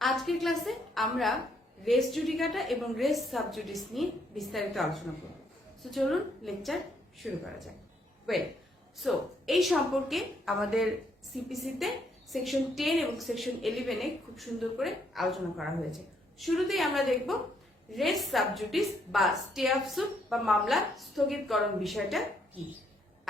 আজকের ক্লাসে আমরা রেস জুডিকাটা এবং রেস সাবজুডিস নিয়ে বিস্তারিত আলোচনা করব। সো চলুন লেকচার শুরু করা যাক। ওয়েল সো এই সম্পর্কে আমাদের সিপিসিতে সেকশন টেন এবং সেকশন ইলেভেনে খুব সুন্দর করে আলোচনা করা হয়েছে। শুরুতেই আমরা দেখব রেস সাবজুডিস বা স্টে অফ সুট বা মামলা স্থগিতকরণ বিষয়টা কি?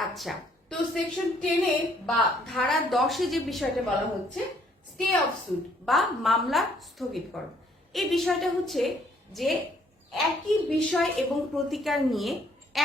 আচ্ছা তো সেকশন টেনে বা ধারা দশে যে বিষয়টা বলা হচ্ছে স্টে অফ সুট বা মামলা স্থগিতকরণ এই বিষয়টা হচ্ছে যে একই বিষয় এবং প্রতিকার নিয়ে,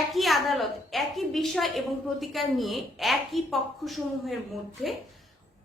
একই আদালত, একই বিষয় এবং প্রতিকার নিয়ে একই পক্ষসমূহের মধ্যে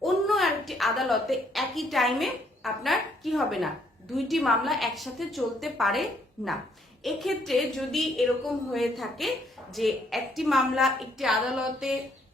অন্য আরেকটি আদালতে একই টাইমে আপনার কি হবে না? দুইটি মামলা একসাথে চলতে পারে না। এক্ষেত্রে যদি এরকম হয়ে থাকে যে একটি মামলা একটি আদালতে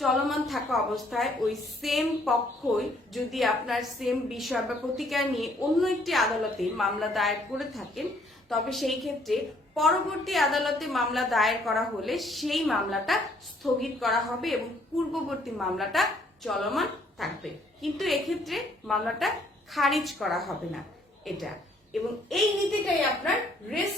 চলমান থাকা অবস্থায় ওই সেম পক্ষই যদি আপনার সেম বিষয় বা প্রতিকার নিয়ে অন্য একটি আদালতে মামলা দায়ের করে থাকেন, তবে সেই ক্ষেত্রে পরবর্তী আদালতে মামলা দায়ের করা হলে সেই মামলাটা স্থগিত করা হবে এবং পূর্ববর্তী মামলাটা চলমান থাকবে। কিন্তু এক্ষেত্রে মামলাটা খারিজ করা হবে না এটা। এবং এই নীতিটাই আপনার রেস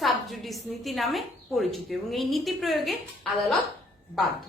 সাবজুডিস নীতি নামে পরিচিত এবং এই নীতি প্রয়োগে আদালত বাধ্য।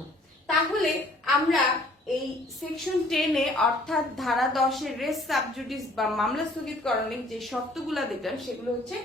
তাহলে আমরা এই সেকশন টেনে অর্থাৎ ধারা দশের রেস সাবজুডিস বা মামলা স্থগিতকরণের যে শর্তগুলো দেখলাম সেগুলো হচ্ছে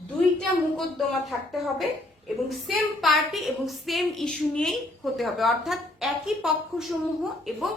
দুইটা মুকদ্দমা থাকতে হবে এবং সেম পার্টি এবং সেম ইস্যু নিয়েই হতে হবে। অর্থাৎ একই পক্ষসমূহ এবং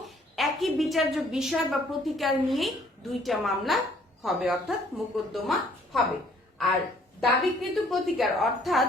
একই বিচার্য বিষয় বা প্রতিকার নিয়েই দুইটা মামলা হবে, অর্থাৎ মুকদ্দমা হবে। আর দাবিকৃত প্রতিকার, অর্থাৎ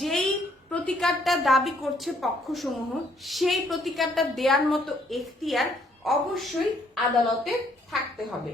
যেই প্রতিকারটা দাবি করছে পক্ষসমূহ, সেই প্রতিকারটা দেওয়ার মতো এখতিয়ার অবশ্যই আদালতে থাকতে হবে।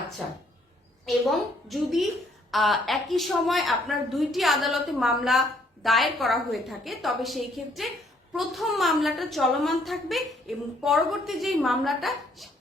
আচ্ছা এবং যদি একই সময় আপনার দুইটি আদালতে মামলা দায়ের করা হয়ে থাকে, তবে সেই ক্ষেত্রে প্রথম মামলাটা চলমান থাকবে এবং পরবর্তী যেই মামলাটা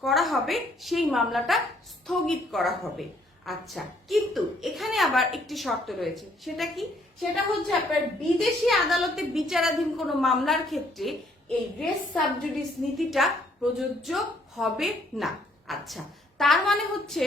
করা হবে, সেই মামলাটা স্থগিত করা হবে। আচ্ছা কিন্তু এখানে আবার একটি শর্ত রয়েছে, সেটা কি? সেটা হচ্ছে আপনার বিদেশি আদালতে বিচারাধীন কোনো মামলার ক্ষেত্রে এই রেস সাবজুডিস নীতিটা প্রযোজ্য হবে না। আচ্ছা তার মানে হচ্ছে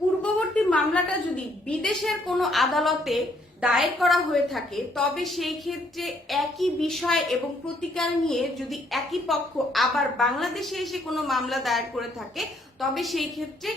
পূর্ববর্তী মামলাটা যদি বিদেশের কোনো আদালতে দায়ের করা হয়ে থাকে, তবে সেই ক্ষেত্রে একই বিষয় এবং প্রতিকার নিয়ে যদি একই পক্ষ আবার বাংলাদেশে এসে কোনো মামলা দায়ের করে থাকে, তবে সেই ক্ষেত্রে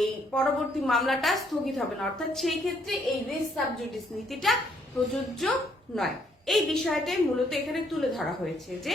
এই পরবর্তী মামলাটা স্থগিত হবে না। অর্থাৎ সেই ক্ষেত্রে এই রেস সাবজুডিস নীতিটা প্রযোজ্য নয়। এই বিষয়টাই মূলত এখানে তুলে ধরা হয়েছে যে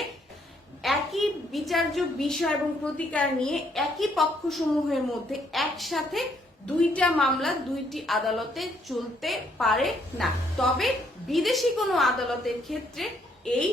একই বিচার্য বিষয় এবং প্রতিকার নিয়ে একই পক্ষসমূহের মধ্যে একসাথে দুইটা মামলা দুইটি আদালতে চলতে পারে না। তবে বিদেশি কোনো আদালতের ক্ষেত্রে এই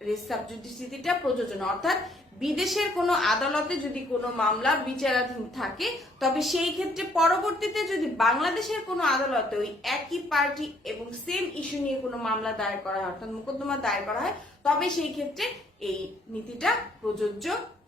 রেস সাবজুডিসিটিটা প্রযোজ্য না। অর্থাৎ বিদেশের কোনো আদালতে যদি কোনো মামলা বিচারাধীন থাকে, তবে সেই ক্ষেত্রে পরবর্তীতে যদি বাংলাদেশের কোনো আদালতে ওই একই পার্টি এবং সেম ইস্যু নিয়ে কোনো মামলা দায়ের করা হয়, অর্থাৎ মোকদ্দমা দায়ের করা হয়, তবে সেই ক্ষেত্রে এই নীতিটা প্রযোজ্য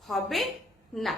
হবে না।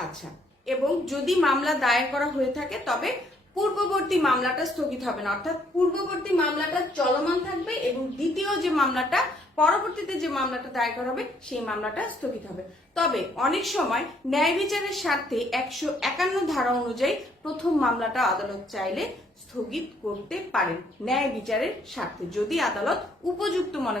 আচ্ছা এবং যদি মামলা দায়ের করা হয়ে থাকে, তবে পূর্ববর্তী মামলাটা স্থগিত হবে না, অর্থাৎ পূর্ববর্তী মামলাটা চলমান থাকবে এবং দ্বিতীয় যে মামলাটা পরবর্তীতে যে মামলাটা দায়ের করা হবে, সেই মামলাটা স্থগিত হবে। তবে অনেক সময় ন্যায় বিচারের স্বার্থে একশো একান্ন ধারা অনুযায়ী প্রথম মামলাটা আদালত চাইলে স্থগিত করতে পারেন ন্যায় বিচারের স্বার্থে। যদি আদালত উপযুক্ত মনে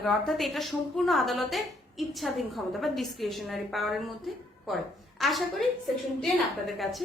করে, অর্থাৎ এটা সম্পূর্ণ আদালতের ইচ্ছাধীন ক্ষমতা বা ডিসক্রিপশনারি পাওয়ারের মধ্যে পড়ে। আশা করি সেকশন টেন আপনাদের কাছে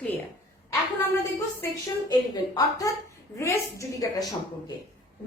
ক্লিয়ার এখন আমরা দেখব সেকশন ইলেভেন অর্থাৎ রেস জুডিকাটা সম্পর্কে।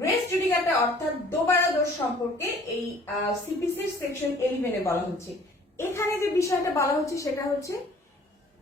রেস জুডিকাটা অর্থাৎ দোবারা দোষ সম্পর্কে এই সিপিসির সেকশন ইলেভেনে বলা হচ্ছে। এখানে যে বিষয়টা বলা হচ্ছে সেটা হচ্ছে,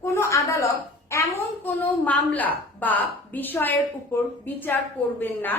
কোনো আদালত এমন কোনো মামলা বা বিষয়ের উপর বিচার করবেন না,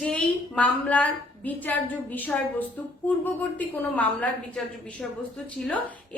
যেই মামলার বিচার্য বিষয়বস্তু, পূর্ববর্তী কোনো মামলার বিচার্য বিষয়বস্তু ছিল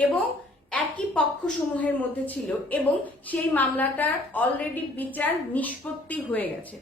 এবং একই পক্ষসমূহের মধ্যে ছিল এবং সেই মামলাটার অলরেডি বিচার নিষ্পত্তি হয়ে গেছে।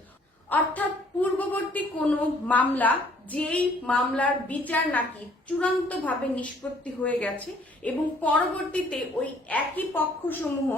অর্থাৎ পূর্ববর্তী কোনো মামলা, যেই মামলার বিচার নাকি চূড়ান্তভাবে নিষ্পত্তি হয়ে গেছে এবং পরবর্তীতে ওই একই পক্ষসমূহ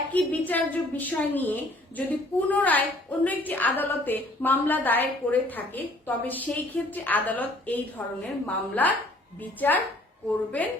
একই বিচার্য বিষয় নিয়ে যদি পুনরায় অন্য একটি আদালতে মামলা দায়ের করে থাকে, তবে সেই ক্ষেত্রে আদালত এই ধরনের মামলার বিচার করবেন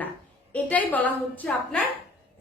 না। এটাই বলা হচ্ছে আপনার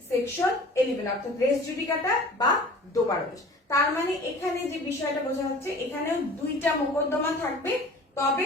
সেকশন এলিভেন অর্থাৎ রেস জুডিকাটা বা দোবারজ তার মানে এখানে যে বিষয়টা বোঝা যাচ্ছে এখানেও দুইটা মোকদ্দমা থাকবে, তবে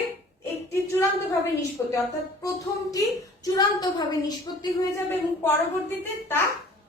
একটি চূড়ান্ত ভাবে নিষ্পত্তি, অর্থাৎ প্রথমটি চূড়ান্ত ভাবে নিষ্পত্তি হয়ে যাবে এবং পরবর্তীতে তা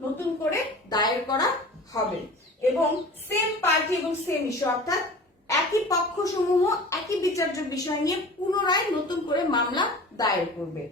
নতুন করে দায়ের করা হবে। এবং সেম পার্টি এবং সেম ইস্যু অর্থাৎ একই পক্ষ সমূহ একই বিচার্য বিষয় নিয়ে পুনরায় নতুন করে মামলা দায়ের করবে।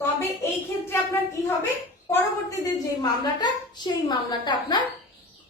তবে এই ক্ষেত্রে আপনার কি হবে? পরবর্তীতে যে মামলাটা, সেই মামলাটা আপনার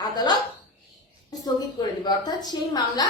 আদালত স্থগিত করে দিবে। অর্থাৎ সেই মামলা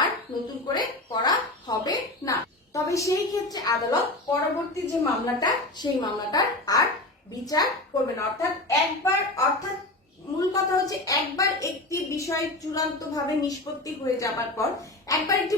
আর নতুন করে করা হবে না। তবে সেই ক্ষেত্রে আদালত পরবর্তী যে মামলাটা, সেই মামলাটার আর বিচার করবে না। অর্থাৎ একবার, অর্থাৎ মূল কথা হচ্ছে একবার একটি বিষয় চূড়ান্ত ভাবে নিষ্পত্তি হয়ে যাবার পর একবার একটি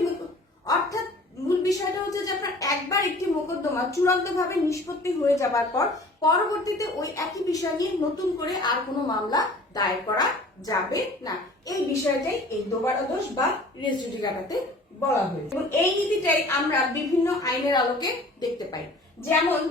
অর্থাৎ মূল বিষয়টা হচ্ছে যে আপনার একবার একটি মোকদ্দমা চূড়ান্ত ভাবে নিষ্পত্তি হয়ে যাবার পর পরবর্তীতে ওই একই বিষয় নিয়ে নতুন করে আর কোনো মামলা দায়ের করা যাবে না। এই বিষয়টাই এই দোবারা দোষ বা রেস জুডিকাটাতে বলা হয়েছে। এবং এই নীতিটাই আমরা বিভিন্ন আইনের আলোকে দেখতে পাই। যেমন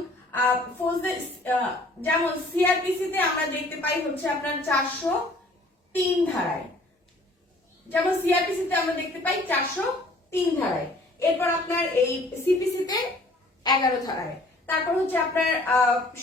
যেমন সিআরপিসি তে আমরা দেখতে পাই হচ্ছে আপনার চারশো তিন ধারায়। যেমন সিআরপিসি তে আমরা দেখতে পাই চারশো তিন ধারায়। এরপর আপনার এই সিপিসি তে এগারো ধারায়। তারপর হচ্ছে আপনার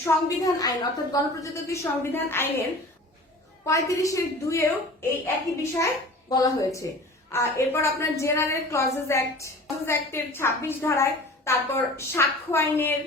সংবিধান আইন, অর্থাৎ গণপ্রজাতন্ত্রী সংবিধান আইনের পঁয়ত্রিশের দুইয়েও এই একই বিষয় বলা হয়েছে। এরপর আপনার জেনারেল ক্লজেস অ্যাক্ট অ্যাক্টের ছাব্বিশ ধারায়, তারপর সাক্ষ্য আইনের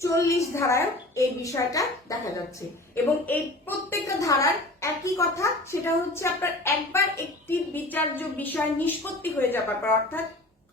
চল্লিশ ধারায় এই বিষয়টা দেখা যাচ্ছে। এবং এই প্রত্যেকটা ধারার একই কথা, সেটা হচ্ছে আপনার একবার একটি বিচার্য বিষয় নিষ্পত্তি হয়ে যাবার পর, অর্থাৎ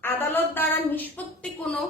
আদালত দ্বারা নিষ্পত্তি কোনো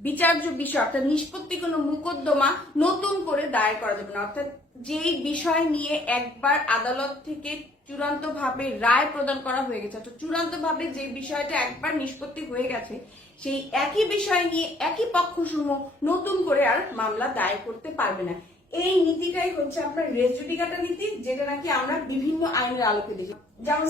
বিচার্য বিষয়, অর্থাৎ নিষ্পত্তি কোনো মুকদ্দমা নতুন করে দায়ের করা যাবে না। অর্থাৎ যেই বিষয় নিয়ে একবার আদালত থেকে চূড়ান্ত ভাবে রায় প্রদান করা হয়ে গেছে, অর্থাৎ চূড়ান্ত ভাবে যে বিষয়টা একবার নিষ্পত্তি হয়ে গেছে, সেই একই বিষয় নিয়ে একই পক্ষসমূহ নতুন করে আর মামলা দায়ের করতে পারবে না। এই নীতিটাই হচ্ছে আপনার রেস জুডিকাটা নীতি, যেটা নাকি আমরা বিভিন্ন আইনের আলোকে দেখি যেমন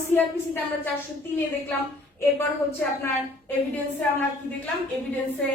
সিআরপিসি তে আমরা চারশো তিনে দেখলাম, এরপর হচ্ছে আপনার এভিডেন্সে আমরা কি দেখলাম? এভিডেন্সে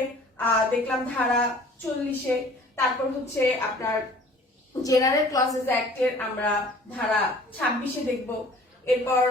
দেখলাম ধারা চল্লিশে। তারপর হচ্ছে আপনার জেনারেল ক্লসেস অ্যাক্টের আমরা ধারা ছাব্বিশে দেখব। এরপর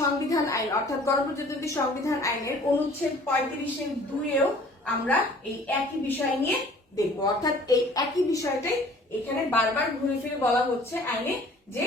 সংবিধান আইন, অর্থাৎ গণপ্রজাতন্ত্রী সংবিধান আইনের অনুচ্ছেদ পঁয়ত্রিশের দুইয়েও আমরা এই একই বিষয় নিয়ে দেখব। অর্থাৎ এই একই বিষয়টাই এখানে বারবার ঘুরে ফিরে বলা হচ্ছে আইনে যে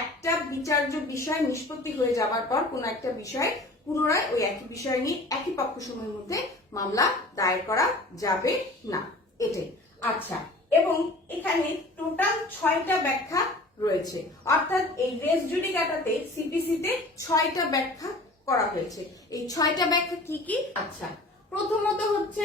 একটা বিচার্য বিষয় নিষ্পত্তি হয়ে যাবার পর কোন একটা বিষয় পুনরায় ওই একই বিষয় নিয়ে একই পক্ষ সময়ের মধ্যে মামলা দায়ের করা যাবে না। এটাই। আচ্ছা এবং এখানে টোটাল ছয়টা ব্যাখ্যা রয়েছে। অর্থাৎ এই রেস জুডিকাটাতে সিপিসি তে ছয়টা ব্যাখ্যা করা হয়েছে। এই ছয়টা ব্যাখ্যা কি কি? আচ্ছা প্রথমত হচ্ছে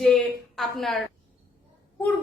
যে আপনার পূর্ব,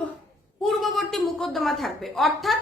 পূর্ববর্তী মোকদ্দমা থাকবে। অর্থাৎ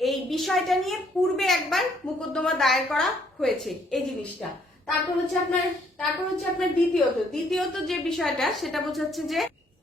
এই বিষয়টা নিয়ে পূর্বে একবার মোকদ্দমা দায়ের করা হয়েছে, এই জিনিসটা। তারপর হচ্ছে আপনার, তারপর হচ্ছে আপনার দ্বিতীয়ত। দ্বিতীয়ত যে বিষয়টা, সেটা বোঝাচ্ছে যে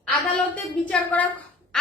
আদালতের বিচার করা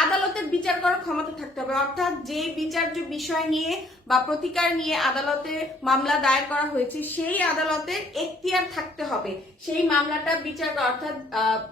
আদালতের বিচার করার ক্ষমতা থাকতে হবে। অর্থাৎ যে বিচার্য বিষয় নিয়ে বা প্রতিকার নিয়ে আদালতে মামলা দায়ের করা হয়েছে, সেই আদালতের এখতিয়ার থাকতে হবে। সেই মামলাটা বিচার, অর্থাৎ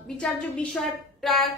বিচার্য বিষয়টার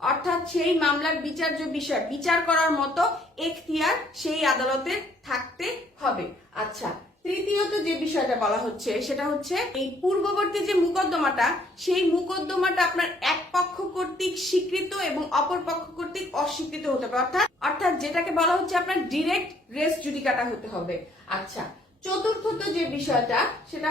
অর্থাৎ সেই মামলার বিচার্য বিষয়, বিচার করার মতো এখতিয়ার সেই আদালতের থাকতে হবে। আচ্ছা তৃতীয়ত যে বিষয়টা বলা হচ্ছে, সেটা হচ্ছে এই পূর্ববর্তী যে মুকদ্দমাটা, সেই মুকদ্দমাটা আপনার এক পক্ষ কর্তৃক স্বীকৃত এবং অপর পক্ষ কর্তৃক অস্বীকৃত হতে হবে অর্থাৎ অর্থাৎ যেটাকে বলা হচ্ছে আপনার ডিরেক্ট রেস জুডিকাটা হতে হবে। আচ্ছা চতুর্থত যে বিষয়টা, সেটা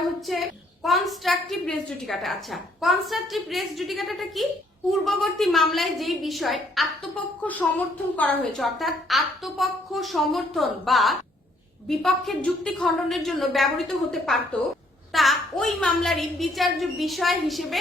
হচ্ছে কনস্ট্রাকটিভ রেস জুডিকাটা আচ্ছা কনস্ট্রাকটিভ রেস জুডিকাটাটা কি? পূর্ববর্তী মামলায় যে বিষয় আত্মপক্ষ সমর্থন করা হয়েছে, অর্থাৎ আত্মপক্ষ সমর্থন বা বিপক্ষের যুক্তি খণ্ডনের জন্য ব্যবহৃত হতে পারত। তা ওই মামলারই বিচার্য বিষয় হিসেবে,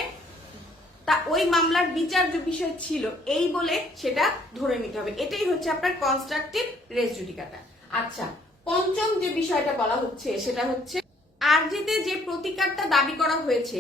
তা ওই মামলার বিচার্য বিষয় ছিল এই বলে সেটা ধরে নিতে হবে। এটাই হচ্ছে আপনার কনস্ট্রাকটিভ রেস জুডিকাটা আচ্ছা পঞ্চম যে বিষয়টা বলা হচ্ছে, সেটা হচ্ছে আরজিতে যে প্রতিকারটা দাবি করা হয়েছে,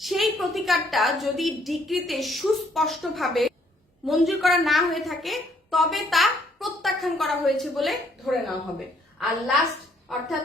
সেই প্রতিকারটা যদি ডিক্রিতে সুস্পষ্টভাবে মঞ্জুর করা না হয়ে থাকে, তবে তা প্রত্যাখ্যান করা হয়েছে বলে ধরে নেওয়া হবে। আর লাস্ট অর্থাৎ,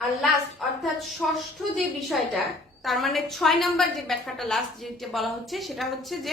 আর লাস্ট অর্থাৎ ষষ্ঠ যে বিষয়টা, তার মানে ছয় নাম্বার যে ব্যাখ্যাটা লাস্ট যেটা বলা হচ্ছে, সেটা হচ্ছে যে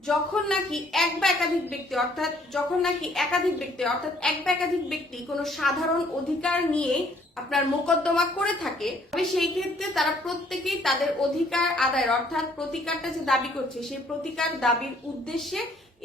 যখন নাকি এক বা একাধিক ব্যক্তি, অর্থাৎ যখন নাকি একাধিক ব্যক্তি, অর্থাৎ এক বা একাধিক ব্যক্তি কোনো সাধারণ অধিকার নিয়ে আপনার মোকদ্দমা করে থাকে, তবে সেই ক্ষেত্রে তারা প্রত্যেকেই তাদের অধিকার আদায়ের, অর্থাৎ প্রতিকারটা যে দাবি করছে, সেই প্রতিকার দাবির উদ্দেশ্যে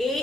এই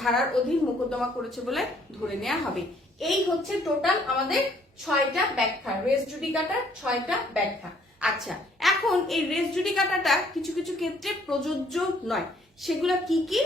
ধারার অধীন মোকদ্দমা করেছে বলে ধরে নেওয়া হবে। এই হচ্ছে টোটাল আমাদের ছয়টা ব্যাখ্যা, রেস জুডিকাটার ছয়টা ব্যাখ্যা। আচ্ছা এখন এই রেস জুডিকাটাটা কিছু কিছু ক্ষেত্রে প্রযোজ্য নয়। সেগুলো কি কি?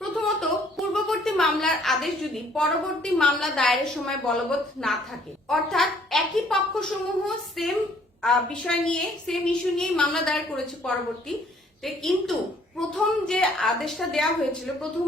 প্রথমত, পূর্ববর্তী মামলার আদেশ যদি পরবর্তী মামলা দায়েরের সময় বলবৎ না থাকে, অর্থাৎ একই পক্ষসমূহ সেম বিষয় নিয়ে সেম ইস্যু নিয়ে মামলা দায়ের করেছে পরবর্তী। কিন্তু প্রথম যে আদেশটা দেওয়া হয়েছিল, প্রথম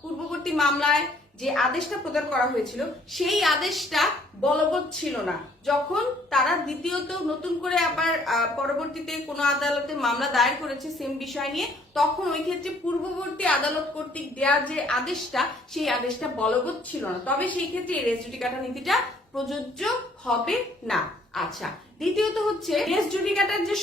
পূর্ববর্তী মামলায় যে আদেশটা প্রদান করা হয়েছিল, সেই আদেশটা বলবৎ ছিল না। যখন তারা দ্বিতীয়ত নতুন করে আবার পরবর্তীতে কোনো আদালতে মামলা দায়ের করেছে সেম বিষয় নিয়ে, তখন ওই ক্ষেত্রে পূর্ববর্তী আদালত কর্তৃক দেওয়া যে আদেশটা, সেই আদেশটা বলবৎ ছিল না। তবে সেই ক্ষেত্রে এই রেসজুডিকাটা নীতিটা প্রযোজ্য হবে না। আচ্ছা দ্বিতীয়ত হচ্ছে রেস জুডিকাটার যে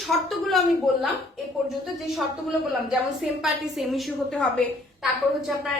শর্তগুলো আমি বললাম, এ পর্যন্ত যে শর্তগুলো বললাম, যেমন সেম পার্টি, সেম ইস্যু হতে হবে, তারপর হচ্ছে আপনার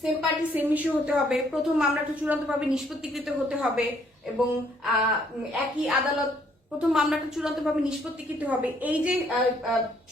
সেম পার্টি সেম ইস্যু হতে হবে। প্রথম মামলাটা চূড়ান্তভাবে নিষ্পত্তিকৃত হতে হবে এবং একই আদালত, প্রথম মামলাটা চূড়ান্তভাবে নিষ্পত্তিকৃত হবে। এই যে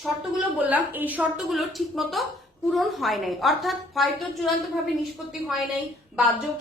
শর্তগুলো বললাম, এই শর্তগুলো ঠিকমতো পূরণ হয় নাই। অর্থাৎ হয়তো চূড়ান্তভাবে নিষ্পত্তি হয় নাই বা যোগ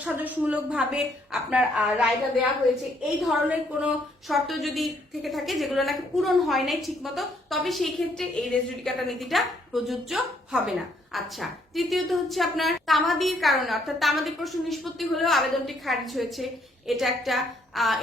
ভাবে আপনার রায়টা দেয়া হয়েছে। এই ধরনের কোনো শর্ত যদি থেকে থাকে, যেগুলো নাকি পূরণ হয় নাই ঠিকমতো, তবে সেই ক্ষেত্রে এই রেজুডিকাটা নীতিটা প্রযোজ্য হবে না। আচ্ছা তৃতীয়ত হচ্ছে আপনার তামাদির কারণে, অর্থাৎ তামাদির প্রশ্ন নিষ্পত্তি হলেও আবেদনটি খারিজ হয়েছে। এটা একটা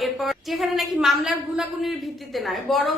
এরপর যেখানে নাকি মামলার গুণাগুণের ভিত্তিতে নয়, বরং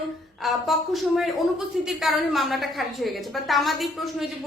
পক্ষসমূহের অনুপস্থিতির কারণে মামলাটা খারিজ হয়ে গেছে বা তামাদির প্রশ্ন যে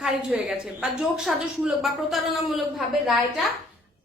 খারিজ হয়ে গেছে বা যোগ সাজসমূলক বা প্রতারণামূলক ভাবে রায়টা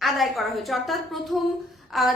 আদায় করা হয়েছে। অর্থাৎ প্রথম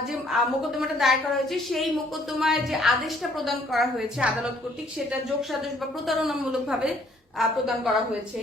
যে মোকদ্দমাটা দায়ের করা হয়েছে, সেই মোকদ্দমায় যে আদেশটা প্রদান করা হয়েছে আদালত কর্তৃক, সেটা যোগ সাজস বা প্রতারণামূলক ভাবে প্রদান করা হয়েছে।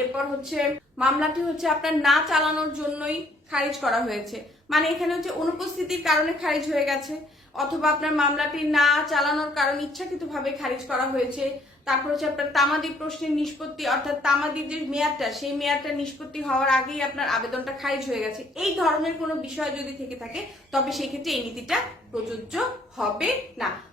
এরপর হচ্ছে মামলাটি হচ্ছে আপনার না চালানোর জন্যই খারিজ করা হয়েছে। মানে এখানে হচ্ছে অনুপস্থিতির কারণে খারিজ হয়ে গেছে, অথবা আপনার মামলাটি না চালানোর কারণে ইচ্ছাকৃতভাবে খারিজ করা হয়েছে। তারপর হচ্ছে আপনার তামাদি প্রশ্নের নিষ্পত্তি, অর্থাৎ তামাদির যে মেয়াদটা, সেই মেয়াদটা নিষ্পত্তি হওয়ার আগেই আপনার আবেদনটা খারিজ হয়ে গেছে। এই ধরনের কোনো বিষয় যদি থেকে থাকে, তবে সেই ক্ষেত্রে এই নীতিটা প্রযোজ্য হবে না।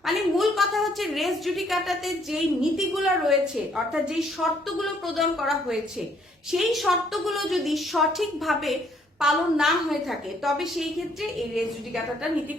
মানে মূল কথা হচ্ছে রেস জুডিকাটাতে যেই নীতিগুলো রয়েছে, অর্থাৎ যেই শর্তগুলো প্রদান করা হয়েছে, সেই শর্তগুলো যদি সঠিকভাবে পালন না হয়ে থাকে, তবে সেই ক্ষেত্রে এই রেস জুডিকাটাটা নীতি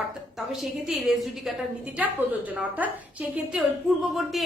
অর্থাৎ, তবে সেই ক্ষেত্রে এই রেস জুডিকাটার নীতিটা প্রযোজ্য না অর্থাৎ সেই ক্ষেত্রে ওই পূর্ববর্তী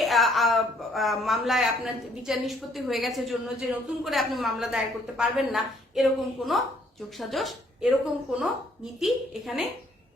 মামলায় আপনার বিচার নিষ্পত্তি হয়ে গেছে জন্য যে নতুন করে আপনি মামলা দায়ের করতে পারবেন না, এরকম কোনো যোগসাজশ, এরকম কোনো নীতি এখানে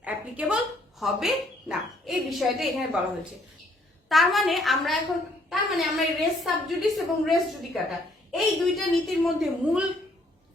অ্যাপ্লিকেবল হবে না। এই বিষয়টা এখানে বলা হয়েছে। তার মানে আমরা এখন, তার মানে আমরা রেস সাবজুডিস এবং রেস জুডিকাটা, এই দুইটা নীতির মধ্যে মূল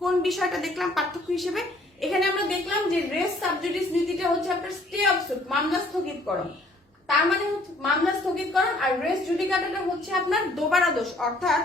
কোন বিষয়টা দেখলাম, পার্থক্য হিসেবে? এখানে আমরা দেখলাম যে রেস সাবজুডিস নীতিটা হচ্ছে আপনার স্টে অফ সুট মামলা স্থগিতকরণ। তার মানে হচ্ছে মামলা স্থগিতকরণ আর রেস জুডিকাটাটা হচ্ছে আপনার দোবারা দোষ। অর্থাৎ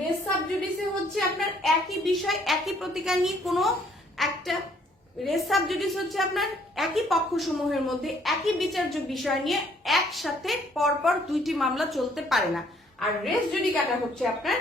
রেস সাবজুডিসে হচ্ছে আপনার একই বিষয়, একই প্রতিকার নিয়ে কোনো একটা, রেস সাবজুডিস হচ্ছে আপনার একই পক্ষসমূহের মধ্যে একই বিচার্য বিষয় নিয়ে একসাথে পরপর দুইটি মামলা চলতে পারে না। আর রেস জুডিকাটা হচ্ছে আপনার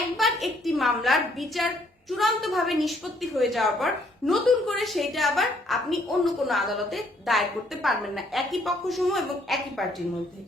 একবার একটি মামলার বিচার চূড়ান্তভাবে নিষ্পত্তি হয়ে যাওয়ার পর নতুন করে সেইটা আবার আপনি অন্য কোনো আদালতে দায়ের করতে পারবেন না। একই পক্ষসমূহ এবং একই পার্টির মধ্যে।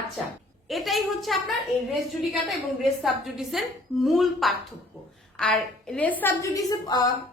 আচ্ছা এটাই হচ্ছে আপনার এই রেস জুডিকাটা এবং রেস সাবজুডিসের মূল পার্থক্য। আর রেস সাবজুডিসে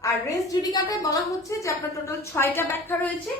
আর রেস জুডিকাটায় বলা হচ্ছে যে আপনার টোটাল ছয়টা ব্যাখ্যা রয়েছে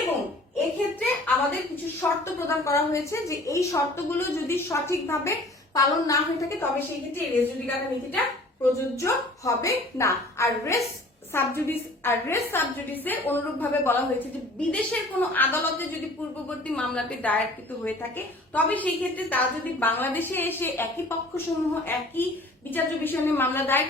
এবং এক্ষেত্রে আমাদের কিছু শর্ত প্রদান করা হয়েছে যে এই শর্তগুলো যদি সঠিকভাবে পালন না হয়ে থাকে, তবে সেই ক্ষেত্রে এই রেস জুডিকাটা নীতিটা প্রযোজ্য হবে না। আর রেস সাবজুডিস, আর রেস সাবজুডিসে অনুরূপ ভাবে বলা হয়েছে যে বিদেশের কোনো আদালতে যদি পূর্ববর্তী মামলাটি দায়েরকৃত হয়ে থাকে, তবে সেই ক্ষেত্রে তা যদি বাংলাদেশে এসে একই পক্ষসমূহ, একই বিচার্য বিষয় নিয়ে মামলা দায়ের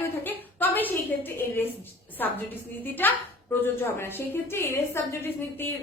হয়ে থাকে, তবে সেই ক্ষেত্রে এই রেস সাবজুডিস নীতিটা প্রযোজ্য হবে না। সেই ক্ষেত্রে এই রেস সাবজুডিস নীতির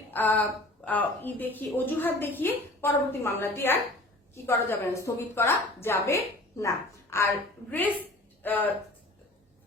ই দেখিয়ে, অজুহাত দেখিয়ে পরবর্তী মামলাটি আর কি করা যাবে না, স্থগিত করা যাবে না। আর রেস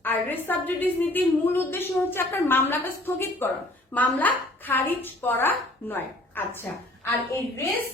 আর রেস সাবজুডিস নীতির মূল উদ্দেশ্য হচ্ছে আপনার মামলাটা স্থগিত করা মামলা খারিজ করা নয়। আচ্ছা আর এই রেস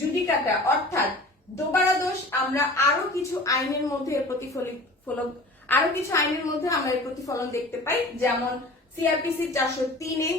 জুডিকাটা, অর্থাৎ দোবারা দোষ, আমরা আরও কিছু আইনের মধ্যে প্রতিফলিত ফলক আরও কিছু আইনের মধ্যে আমরা এর প্রতিফলন দেখতে পাই। যেমন সিআরপিসি চারশো তিনে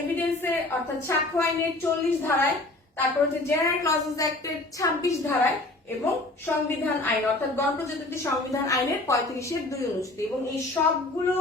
এভিডেন্সের অর্থাৎ সাক্ষ্য আইনের চল্লিশ ধারায়, তারপর হচ্ছে জেনারেল ক্লজেস অ্যাক্টের ছাব্বিশ ধারায় এবং সংবিধান আইন, অর্থাৎ গণপ্রজাতন্ত্রী সংবিধান আইনের পঁয়ত্রিশের দুই অনুচ্ছেদ। এবং এই সবগুলো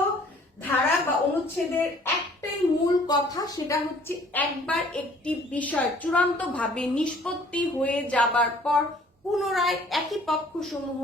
ধারা বা অনুচ্ছেদের একটাই মূল কথা, সেটা হচ্ছে একবার একটি বিষয় চূড়ান্ত ভাবে নিষ্পত্তি হয়ে যাবার পর পুনরায় একই পক্ষ সমূহ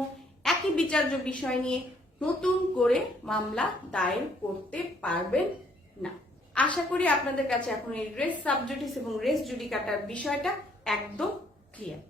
একই বিচার্য বিষয় নিয়ে নতুন করে মামলা দায়ের করতে পারবেন না। আশা করি আপনাদের কাছে এখন এই রেস সাবজুডিস এবং রেস জুডিকাটার বিষয়টা একদম ক্লিয়ার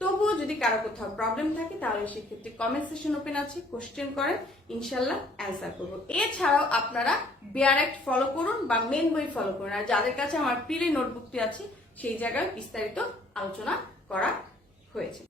তবুও যদি কারও কোথাও প্রবলেম থাকে, তাহলে সেক্ষেত্রে কমেন্ট সেশন ওপেন আছে কোশ্চেন করেন, ইনশাল্লাহ অ্যান্সার করব। এছাড়াও আপনারা বেয়ার অ্যাক্ট ফলো করুন বা মেন বই ফলো করুন। আর যাদের কাছে আমার প্রিয় নোটবুকটি আছে, সেই জায়গায় বিস্তারিত আলোচনা করা হয়েছে।